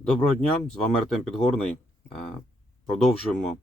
Доброго дня, з вами Артем Підгорний. Е, Продовжуємо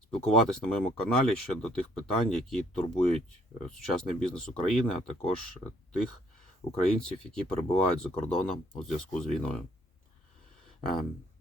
спілкуватись на моєму каналі щодо тих питань, які турбують е, сучасний бізнес України, а також е, тих українців, які перебувають за кордоном у зв'язку з війною.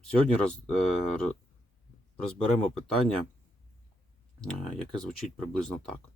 Сьогодні роз, розберемо питання, яке звучить приблизно так.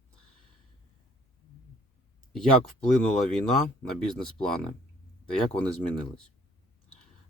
Як вплинула війна на бізнес-плани та як вони змінились?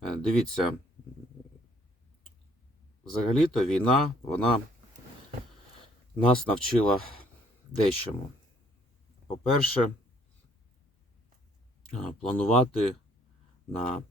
Е, Дивіться, взагалі-то війна, вона нас навчила дещому. По-перше, е, планувати на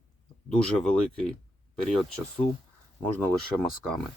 дуже великий період часу можна лише мазками,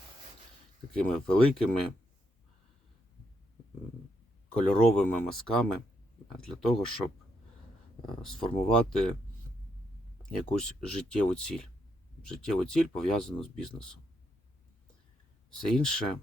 такими великими кольоровими мазками для того, щоб е, сформувати якусь життєву ціль. Життєву ціль пов'язану з бізнесом. Все інше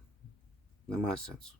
не має сенсу.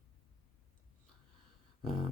Е,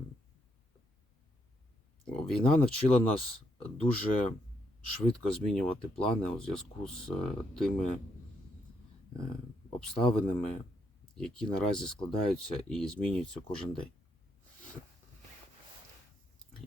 Війна навчила нас дуже швидко змінювати плани у зв'язку з е, тими е, обставинами, які наразі складаються і змінюються кожен день.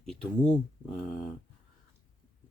І тому е,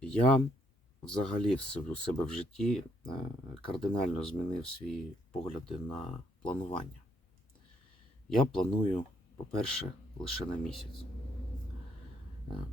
я взагалі в себе- в житті е, кардинально змінив свої погляди на планування. Я планую, по-перше, лише на місяць. Е,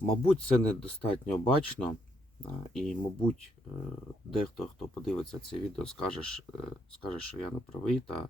Мабуть, це недостатньо обачно, е, і, мабуть, дехто, хто подивиться це відео, скаже, скаже, що я не правий та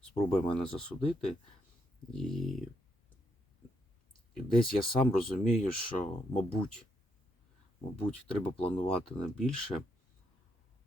спробує мене засудити. І десь я сам розумію, що, мабуть, мабуть, треба планувати на більше.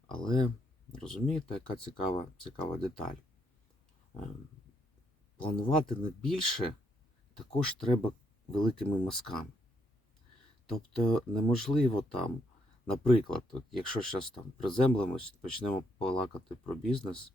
Але розумієте, яка цікава, цікава деталь? Е, Планувати на більше також треба великими мазками. Тобто неможливо там, наприклад, от якщо зараз там приземлимось, почнемо балакати про бізнес.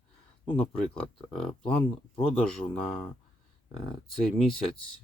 Ну, наприклад, е, план продажу на е, цей місяць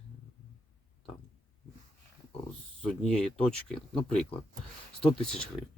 з однієї точки, наприклад, 100 тисяч гривень.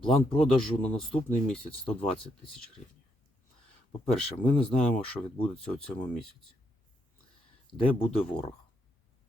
План продажу на наступний місяць 120 тисяч гривень. По-перше, ми не знаємо, що відбудеться у цьому місяці, де буде ворог.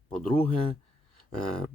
По-друге, е,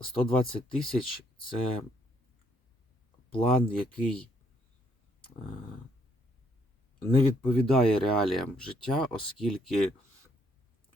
120 тисяч це план, який е, не відповідає реаліям життя, оскільки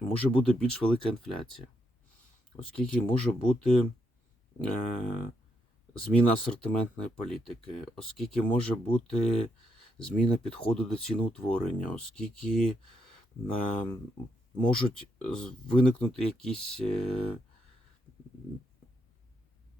може бути більш велика інфляція, оскільки може бути е, зміна асортиментної політики, оскільки може бути зміна підходу до ціноутворення, оскільки е, можуть виникнути якісь е,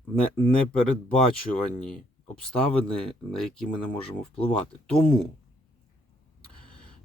не- непередбачувані обставини, на які ми не можемо впливати. Тому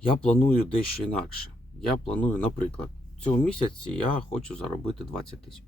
я планую дещо інакше. Я планую, наприклад, в цьому місяці я хочу заробити 20 тисяч.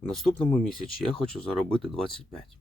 В наступному місяці я хочу заробити 25.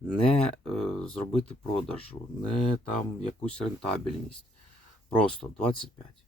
Не е, зробити продажу, не там якусь рентабельність. Просто 25.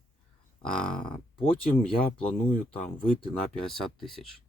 А потім я планую там вийти на 50 тисяч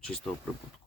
чистого прибутку.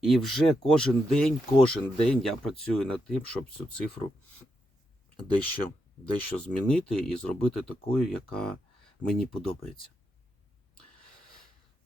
І вже кожен день, кожен день я працюю над тим, щоб цю цифру дещо, дещо змінити і зробити такою, яка мені подобається.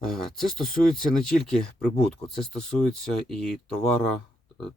Е, Це стосується не тільки прибутку, це стосується і товара,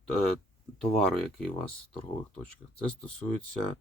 е, товару, який у вас в торгових точках. Це стосується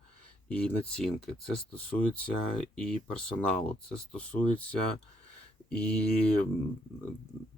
і націнки, це стосується і персоналу, це стосується і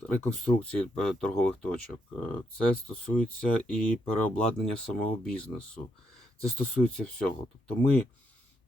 реконструкції е, торгових точок, е, це стосується і переобладнання самого бізнесу. Це стосується всього. Тобто ми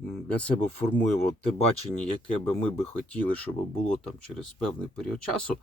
для себе формуємо те бачення, яке би ми би хотіли, щоб було там через певний період часу,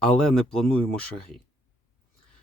але не плануємо шаги.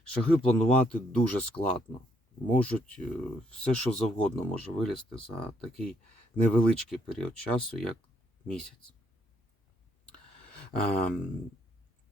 Шаги планувати дуже складно. Можуть е, все, що завгодно може вилізти за такий невеличкий період часу, як місяць. Ем,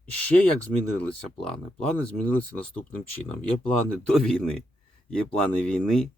Ще як змінилися плани? Плани змінилися наступним чином. Є плани до війни, є плани війни,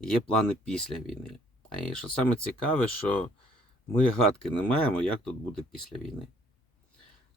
є плани після війни. І що саме цікаве, що ми гадки не маємо, як тут буде після війни.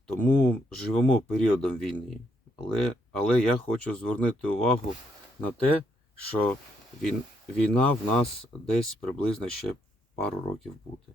Тому живемо періодом війни, але Але я хочу звернути увагу на те, що він, війна в нас десь приблизно ще пару років буде.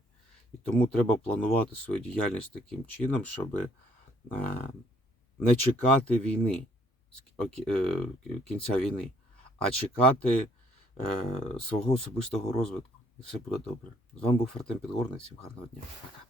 І тому треба планувати свою діяльність таким чином, щоб е, не чекати війни, е, кінця війни, а чекати е, свого особистого розвитку. І все буде добре. З вами був Артем Підгорний. Всім гарного дня. Пока.